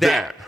that.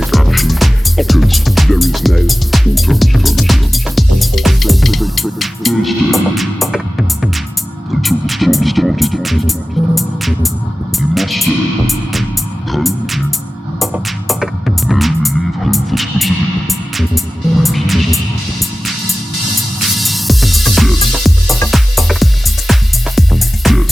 take action because there is no